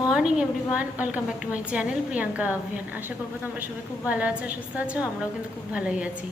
Morning everyone, welcome back to my channel Priyanka অভিয়ান আশা করব তোমরা সবাই খুব ভালো আছো, সুস্থ আছো, আমরাও কিন্তু খুব ভালোই আছি।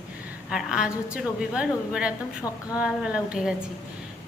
আর আজ হচ্ছে রবিবার রবিবার একদম সকালবেলা উঠে গেছি।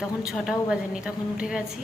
তখন ছটাও বাজেনি, তখন উঠে গেছি।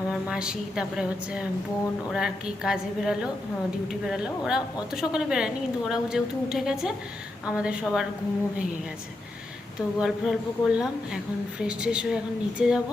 আমার মাসি, তারপরে হচ্ছে বোন, ওরা আর কি কাজে বেরালো ডিউটি বেরালো। ওরা অত সকালে বেরায়নি, কিন্তু ওরাও যেহেতু উঠে গেছে, আমাদের সবার ঘুমও ভেঙে গেছে। তো গল্প গল্প করলাম, এখন ফ্রেশ ট্রেশ হয়ে এখন নিচে যাব।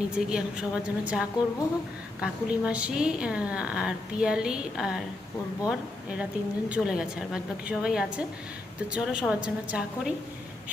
নিচে গিয়ে এখন সবার জন্য চা করব। কাকুলি মাসি আর পিয়ালি আর ওর বর, এরা তিনজন চলে গেছে, আর বাদ বাকি সবাই আছে। তো চলো সবার জন্য চা করি,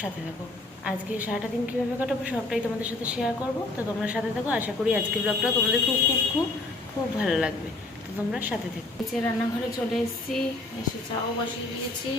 সাথে থাকো। আজকে সারাটা দিন কীভাবে কাটাবো সবটাই তোমাদের সাথে শেয়ার করব। তো তোমরা সাথে থাকো, আশা করি আজকের ব্লগটা তোমাদের খুব খুব খুব খুব ভালো লাগবে। তো তোমরা সাথে থাকো। নিচে রান্নাঘরে চলে এসেছি, এসে চাও বসিয়ে দিয়েছি।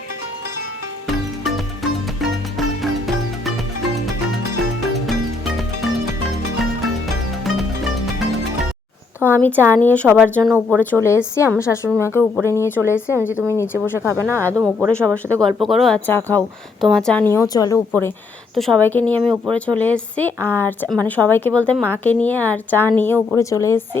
আমি চা নিয়ে সবার জন্য উপরে চলে এসেছি। আমার শাশুড়ি মাকে উপরে নিয়ে চলে এসেছি। আমি যে তুমি নিচে বসে খাবে না। একদম উপরে সবার সাথে গল্প করো আর চা খাও। তোমার চা নিয়েও চলো উপরে। তো সবাইকে নিয়ে আমি উপরে চলে এসেছি আর মানে সবাইকে বলতে মাকে নিয়ে আর চা নিয়ে উপরে চলে এসেছি।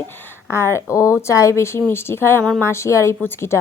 আর ও চায়ে বেশি মিষ্টি খায় আমার মাসি আর এই পুচকিটা।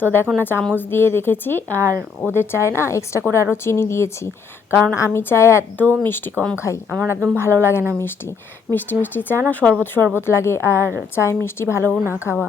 তো দেখো না, চামচ দিয়ে রেখেছি আর ওদের চায় না এক্সট্রা করে আরও চিনি দিয়েছি। কারণ আমি চায়ে একদম মিষ্টি কম খাই, আমার একদম ভালো লাগে না মিষ্টি। মিষ্টি মিষ্টি চা না শরবত শরবত লাগে আর চায় মিষ্টি ভালোও না খাওয়া।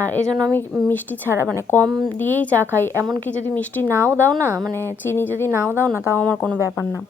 আর এই জন্য আমি মিষ্টি ছাড়া মানে কম দিয়েই চা খাই, এমনকি যদি মিষ্টি নাও দাও না মানে চিনি যদি নাও দাও না, তাও আমার কোনো ব্যাপার না,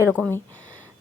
এরকমই।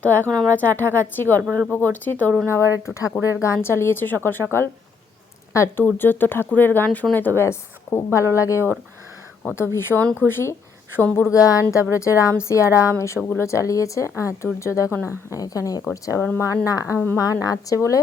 তো এখন আমরা চা ঠা খাচ্ছি, গল্প টল্প করছি। তরুণ আবার একটু ঠাকুরের গান চালিয়েছে সকাল সকাল। আর তুর্যর তো ঠাকুরের গান শুনে তো ব্যাস, খুব ভালো লাগে ওর। ও তো ভীষণ খুশি। শম্ভুর গান, তারপরে হচ্ছে রাম সিয়ারাম, এসবগুলো চালিয়েছে। আর তুর্য দেখো না, এখানে এ করছে। আবার মা না, মা নাচছে বলে,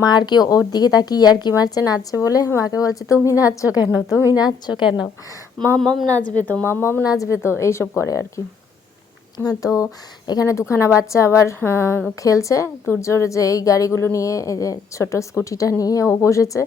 মা আর কি ওর দিকে তাকিয়ে আর কি মারছে, নাচছে বলে। মাকে বলছে, তুমি নাচছো কেন? তুমি নাচছো কেন? মাম্মাম নাচবে তো, মাম্মাম নাচবে তো। এইসব করে আর কি। তো এখানে দুখানা বাচ্চা আবার খেলছে। তুর্যর যে এই গাড়িগুলো নিয়ে, এই যে ছোটো স্কুটিটা নিয়ে ও বসেছে।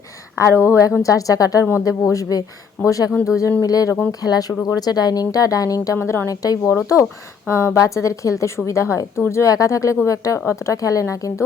আর ও এখন চার চাকাটার মধ্যে বসবে। বসে এখন দুজন মিলে এরকম খেলা শুরু করেছে ডাইনিংটা। ডাইনিংটা আমাদের অনেকটাই বড় তো বাচ্চাদের খেলতে সুবিধা হয়। তুর্য একা থাকলে খুব একটা অতটা খেলে না, কিন্তু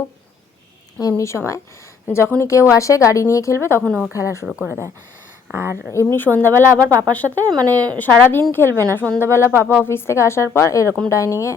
এমনি সময় যখনই কেউ আসে, গাড়ি নিয়ে খেলবে, তখন ও খেলা শুরু করে দেয়। আর এমনি সন্ধ্যাবেলা আবার পাপার সাথে মানে সারা দিন খেলবে না। সন্ধ্যাবেলা পাপা অফিস থেকে আসার পর এরকম ডাইনিংয়ে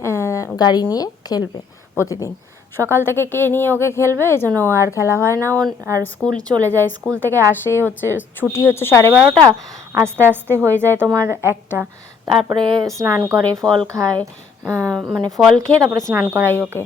গাড়ি নিয়ে খেলবে প্রতিদিন। সকাল থেকে কে নিয়ে ওকে খেলবে, এই জন্য আর খেলা হয় না। ও আর স্কুল চলে যায়। স্কুল থেকে আসে হচ্ছে, ছুটি হচ্ছে সাড়ে বারোটা, আস্তে আস্তে হয়ে যায় তোমার একটা। তারপরে স্নান করে, ফল খায় মানে ফল খেয়ে তারপরে স্নান করাই ওকে।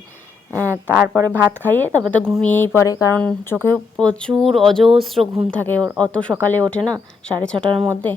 তারপরে ভাত খাইয়ে তারপরে তো ঘুমিয়েই পড়ে, কারণ চোখে প্রচুর অজস্র ঘুম থাকে ওর। অত সকালে ওঠে না, সাড়ে ছটার মধ্যে।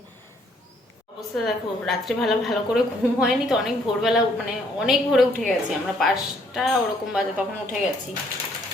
অবস্থা দেখো, রাত্রে ভালো ভালো করে ঘুম হয়নি তো অনেক ভোরবেলা মানে অনেক ভোরে উঠে গেছি আমরা, পাঁচটা ওরকম বাজে তখন উঠে গেছি।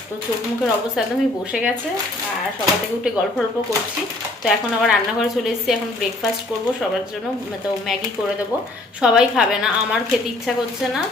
তো চোখ মুখের অবস্থা একদমই বসে গেছে, আর সকাল থেকে উঠে গল্প গল্প করছি। তো এখন আবার রান্নাঘরে চলে এসেছি। এখন ব্রেকফাস্ট করব, সবার জন্য। তো ম্যাগি করে দেবো। সবাই খাবে না, আমার খেতে ইচ্ছা করছে না।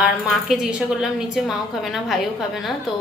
আর মাকে জিজ্ঞাসা করলাম, নিচে মাও খাবে না, ভাইও খাবে না। তো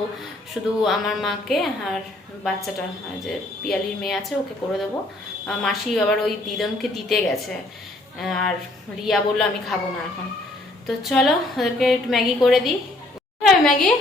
শুধু আমার মাকে আর বাচ্চাটা যে পিয়ালির মেয়ে আছে, ওকে করে দেবো। মাসি আবার ওই দিদনকে দিতে গেছে। আর রিয়া বলল, আমি খাব না এখন। তো চলো, ওদেরকে একটু ম্যাগি করে দিই। হ্যাঁ ম্যাগি।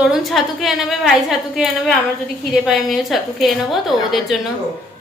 তরুণ ছাতু খেয়ে নেবে ভাই ছাতু খেয়ে নেবে আমার যদি খিদে পায় আমিও ছাতু খেয়ে নেব তো ওদের জন্য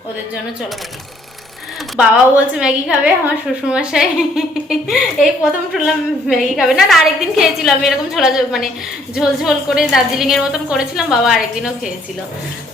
ওদের জন্য চলো ম্যাগি বাবাও বলছে ম্যাগি খাবে আমার শ্বশুরমশাই এই প্রথম শুনলাম ম্যাগি খাবে। না না আরেকদিন খেয়েছিলাম এরকম ঝোলা ঝোল মানে ঝোল ঝোল করে দার্জিলিং এর মতন করেছিলাম বাবা আরেকদিনও খেয়েছিল।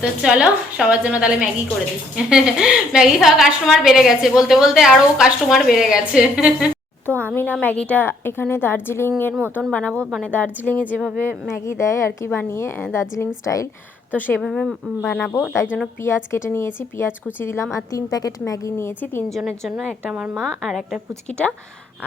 তো চলো সবার জন্য তাহলে ম্যাগি করে দিই। ম্যাগি খাওয়া কাস্টমার বেড়ে গেছে বলতে বলতে আরও কাস্টমার বেড়ে গেছে। তো আমি না ম্যাগিটা এখানে দার্জিলিংয়ের মতন বানাবো। মানে দার্জিলিংয়ে যেভাবে ম্যাগি দেয় আর কি বানিয়ে দার্জিলিং স্টাইল, তো সেভাবে বানাবো। তাই জন্য পেঁয়াজ কেটে নিয়েছি, পেঁয়াজ কুচি দিলাম আর তিন প্যাকেট ম্যাগি নিয়েছি তিনজনের জন্য, একটা আমার মা আর একটা পুচকিটা।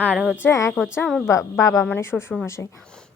আর হচ্ছে এক হচ্ছে আমার বাবা মানে শ্বশুরমশাই।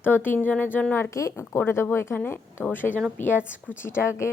তো তিনজনের জন্য আর কি করে দেবো এখানে। তো সেই জন্য পেঁয়াজ কুচিটাকে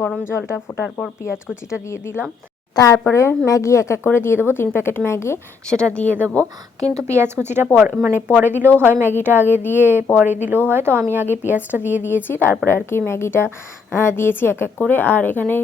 গরম জলটা ফোটার পর পেঁয়াজ কুচিটা দিয়ে দিলাম। তারপরে ম্যাগি এক এক করে দিয়ে দেবো, তিন প্যাকেট ম্যাগি সেটা দিয়ে দেবো। কিন্তু পেঁয়াজ কুচিটা পরে মানে পরে দিলেও হয়, ম্যাগিটা আগে দিয়ে পরে দিলেও হয়। তো আমি আগে পেঁয়াজটা দিয়ে দিয়েছি, তারপরে আর কি ম্যাগিটা দিয়েছি এক এক করে। আর এখানে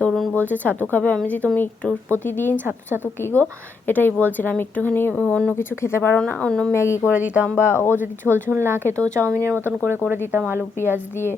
তরুণ বলছে, ছাতু খাবে? আমি যে, তুমি একটু প্রতিদিন ছাতু ছাতু কী গো? এটাই বলছিলাম, একটুখানি অন্য কিছু খেতে পারো না, অন্য ম্যাগি করে দিতাম বা ও যদি ঝোল ঝোল না খেতো চাউমিনের মতন করে করে দিতাম আলু, পেঁয়াজ দিয়ে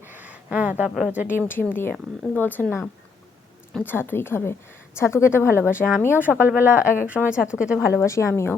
হ্যাঁ তারপরে হচ্ছে ডিম, ঠিম দিয়ে। বলছে, না, ছাতুই খাবে। ছাতু খেতে ভালোবাসে। আমিও সকালবেলা এক এক সময় ছাতু খেতে ভালোবাসি আমিও।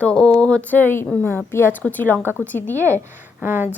তো ও হচ্ছে ওই পেঁয়াজ কুচি লঙ্কা কুচি দিয়ে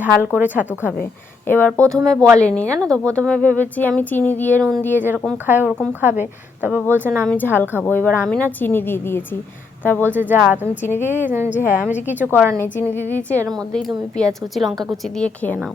ঝাল করে ছাতু খাবে। এবার প্রথমে বলেনি জানো তো? প্রথমে ভেবেছি আমি চিনি দিয়ে নুন দিয়ে যেরকম খায় ওরকম খাবে। তারপর বলছে না আমি ঝাল খাব। এবার আমি না চিনি দিয়ে দিয়েছি। তা বলছে যা তুমি চিনি দিয়ে দিয়েছি? আমি বলছি, হ্যাঁ আমি যে কিছু করার নেই। চিনি দিয়ে দিয়েছি এর মধ্যেই তুমি পেঁয়াজ কুচি লঙ্কা কুচি দিয়ে খেয়ে নাও।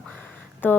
তো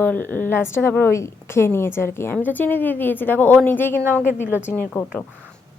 লাস্টে তারপর ওই খেয়ে নিয়েছে আর কি। আমি তো চিনি দিয়ে দিয়েছি। দেখো, ও নিজেই কিন্তু আমাকে দিল চিনির কৌটো।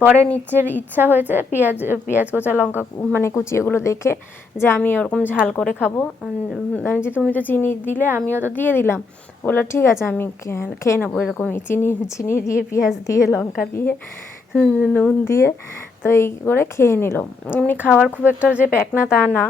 পরে নিচের ইচ্ছা হয়েছে পেঁয়াজ পেঁয়াজ কোচা লঙ্কা মানে কুচি এগুলো দেখে যে আমি ওরকম ঝাল করে খাব। আমি যে তুমি তো চিনি দিলে আমিও তো দিয়ে দিলাম। বলল, ঠিক আছে, আমি খেয়ে নেব এরকমই। চিনি চিনি দিয়ে, পেঁয়াজ দিয়ে, লঙ্কা দিয়ে, নুন দিয়ে তো এই করে খেয়ে নিল। এমনি খাওয়ার খুব একটা যে প্যাক না তা না।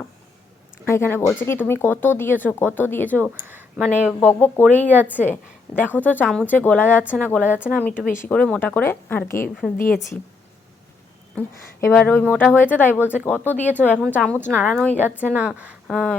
এখানে বলছে কি, তুমি কত দিয়েছ কত দিয়েছ? মানে বকবক করেই যাচ্ছে। দেখো তো চামচে গোলা যাচ্ছে না, গোলা যাচ্ছে না, আমি একটু বেশি করে মোটা করে আর কি দিয়েছি। এবার ওই মোটা হয়েছে তাই বলছে, কত দিয়েছ? এখন চামচ নাড়ানোই যাচ্ছে না।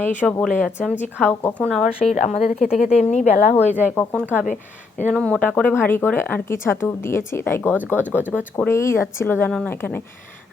এইসব বলে যাচ্ছে। আমি যে খাও, কখন আবার সেই আমাদের খেতে খেতে এমনিই বেলা হয়ে যায়, কখন খাবে? এই জন্য মোটা করে, ভারী করে আর কি ছাতু দিয়েছি, তাই গজ গজ গজ গজ করেই যাচ্ছিল জানো না এখানে।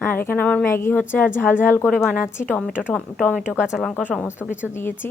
আর এখানে আমার ম্যাগি হচ্ছে, আর ঝাল ঝাল করে বানাচ্ছি, টমেটো টমেটো, কাঁচা লঙ্কা সমস্ত কিছু দিয়েছি।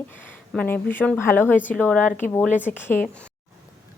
মানে ভীষণ ভালো হয়েছিল ওরা আর কি বলেছে খেয়ে।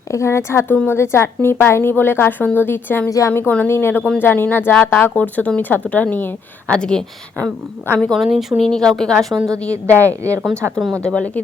এখানে ছাতুর মধ্যে চাটনি পাইনি বলে কাসন্দ দিচ্ছে। আমি যে আমি কোনোদিন এরকম জানি না যা তা করছ তুমি ছাতুটা নিয়ে আজকে। আম, আমি কোনোদিন শুনিনি কাউকে কাসন্দ দিয়ে দেয় এরকম ছাতুর মধ্যে বলে কি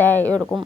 দেয় এরকম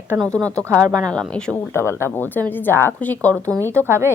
একটা নতুনত্ব খাবার বানালাম। এইসব উল্টাপাল্টা বলছে। আমি যে যা খুশি করো তুমিই তো খাবে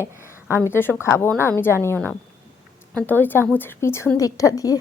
আমি তো এসব খাব না আমি জানিও না। তো ওই চামচের পিছন দিকটা দিয়ে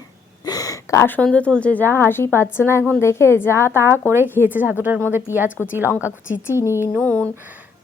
কার সন্ধে তুলছে? যা হাসি পাচ্ছে না এখন দেখে। যা তা করে খেয়েছে ছাতুটার মধ্যে পেঁয়াজ কুচি, লঙ্কা কুচি, চিনি, নুন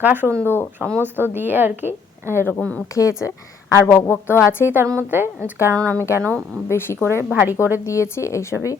কাসন্দ সমস্ত দিয়ে আর কি এরকম খেয়েছে। আর বক বক তো আছেই তার মধ্যে। কারণ আমি কেন বেশি করে ভারী করে দিয়েছি এইসবই।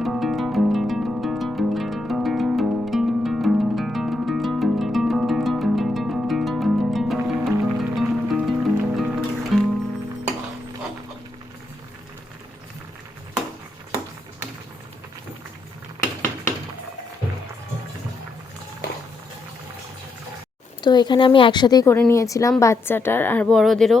তো এখানে আমি একসাথেই করে নিয়েছিলাম বাচ্চাটার আর বড়োদেরও।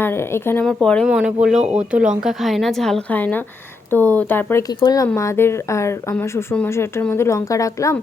আর এখানে আমার পরে মনে পড়ল, ও তো লঙ্কা খায় না, ঝাল খায় না। তো তারপরে কি করলাম? মাদের আর আমার শ্বশুর মশাইটার মধ্যে লঙ্কা রাখলাম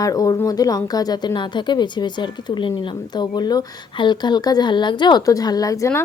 আর ওর মধ্যে লঙ্কা যাতে না থাকে বেছে বেছে আর কি তুলে নিলাম। তো ও বলল হালকা হালকা ঝাল লাগছে অত ঝাল লাগছে না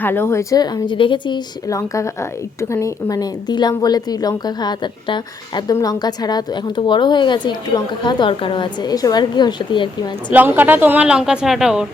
ভালো হয়েছে। আমি যে দেখেছিস লঙ্কা একটুখানি মানে দিলাম বলে তুই লঙ্কা খাওয়া তারটা একদম লঙ্কা ছাড়া তো এখন তো বড় হয়ে গেছে একটু লঙ্কা খাওয়া দরকারও আছে। এসব আর কি ওর আর কি মানছি লঙ্কাটা তোমার লঙ্কা ছাড়াটা ওর।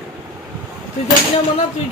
তুই না মানা তুই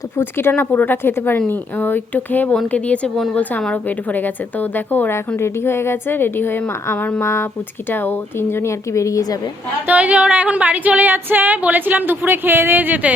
তো ফুচকিটা না পুরোটা খেতে পারেনি। ও একটু খেয়ে বোনকে দিয়েছে, বোন বলছে আমারও পেট ভরে গেছে। তো দেখো, ওরা এখন রেডি হয়ে গেছে রেডি হয়ে মা, আমার মা পুচকিটা ও তিনজনই আর কি বেরিয়ে যাবে। তো ওই যে ওরা এখন বাড়ি চলে যাচ্ছে, বলেছিলাম দুপুরে খেয়ে দিয়ে যেতে।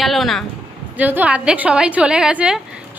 গেল না। যেহেতু অর্ধেক সবাই চলে গেছে,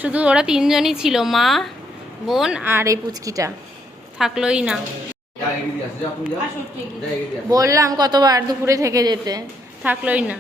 শুধু ওরা তিনজনই ছিল, মা, বোন আর এই পুচকিটা থাকলোই না। বললাম কতবার দুপুরে থেকে যেতে। থাকলোই না।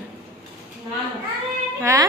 হ্যাঁ?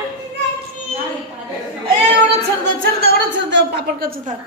এই ছেড়ে দে ছেড়ে দে ওরা ছেড়ে দে ও পাপার কাছে থাক।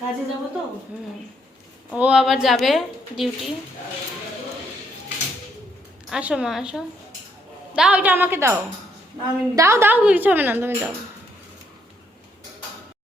কাজে যাব তো? ও আবার যাবে ডিউটি আসো মা আসো। দাও এটা আমাকে দাও। দাও দাও কিছু হবে না তুমি দাও।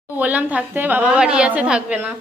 বললাম থাকতে বাবা বাড়ি আছে থাকবে না।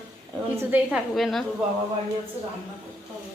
কিছুতেই থাকবে না। বাবা বাড়ি আছে রান্না করতে হবে।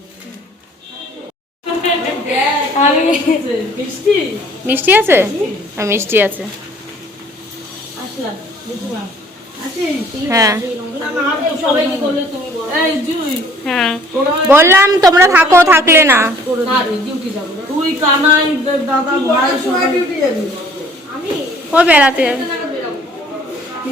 মিষ্টি? মিষ্টি আছে? মিষ্টি আছে। হ্যাঁ। না না আর তো সবাইকে করলে তুমি বলো। এই জুই। হ্যাঁ। বললাম তোমরা থাকো থাকলে না। ও বেড়াতে যাবে।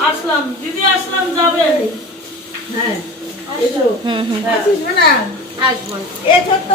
আসলাম দিদি আসলাম যাবে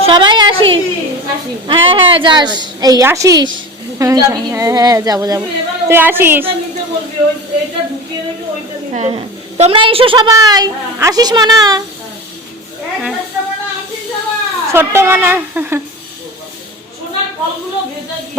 সবাই আসিস? হ্যাঁ হ্যাঁ যাস। এই আসিস? হ্যাঁ হ্যাঁ যাব যাব। তুই আসিস? হ্যাঁ হ্যাঁ। তোমরা এসো সবাই। আসিস মানা? ছোট্ট মানা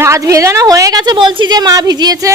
ভাত ভেজানো হয়ে গেছে বলছি যে মা ভিজিয়েছে।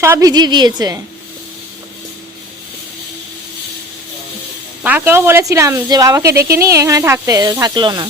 সব ভিজিয়ে দিয়েছে। মাকেও বলেছিলাম যে বাবাকে ডেকে নিয়ে এখানে থাকতে থাকল না।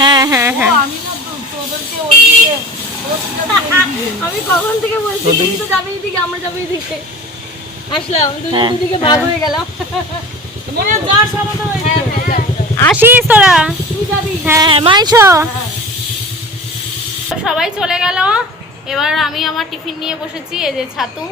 হ্যাঁ হ্যাঁ হ্যাঁ। আমি কখন থেকে বলছি তুমি তো যাবে এদিকে আমরা যাব এদিকে। আসলাম দুজন হ্যাঁ, দুদিকে ভাগ হয়ে। গেলাম। মনে যা সমাধান হয়েছে। আসিস তোরা। তুই যাবি। হ্যাঁ মাইছ সবাই চলে গেল। এবার আমি আমার টিফিন নিয়ে বসেছি এই যে ছাতু।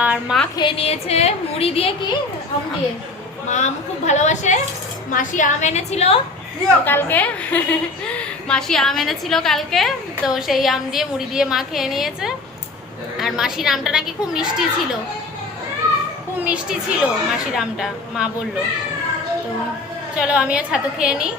আর মা খেয়ে নিয়েছে মুড়ি দিয়ে কি? আম দিয়ে। মা আম খুব ভালোবাসে। মাসি আম এনেছিল কালকে। মাসি আম এনেছিল কালকে তো সেই আম দিয়ে মুড়ি দিয়ে মা খেয়ে নিয়েছে। আর মাসির আমটা নাকি খুব মিষ্টি ছিল। খুব মিষ্টি ছিল মাসির আমটা মা বলল। তো চলো আমিও ছাতু খেয়ে নিই।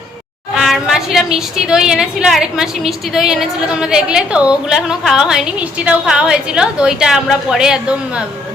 আর মাসিরা মিষ্টি দই এনেছিল আরেক মাসি মিষ্টি দই এনেছিল তোমরা দেখলে তো ওগুলো এখনও খাওয়া হয়নি মিষ্টিটাও খাওয়া হয়েছিল। দইটা আমরা পরে একদম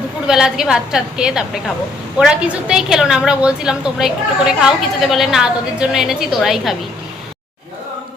দুপুরবেলা আজকে ভাত টাত খেয়ে তারপরে খাব। ওরা কিছুতেই খেলো না। আমরা বলছিলাম, তোমরা একটু একটু করে খাও, কিছুতে বলে, না, তোদের জন্য এনেছি, তোরাই খাবি।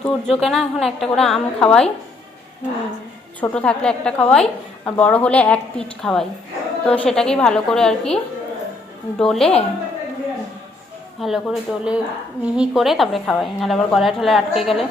সূর্যকে না, এখন একটা করে আম খাওয়াই। ছোট থাকলে একটা খাওয়াই, আর বড় হলে এক পিঠ খাওয়াই। তো সেটাকেই ভালো করে আর কি ডোলে, ভালো করে ডোলে মিহি করে তারপরে খাওয়াই। নাহলে আবার গলায় ঠেলায় আটকে গেলে।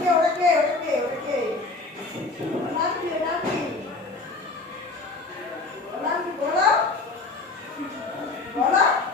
বলো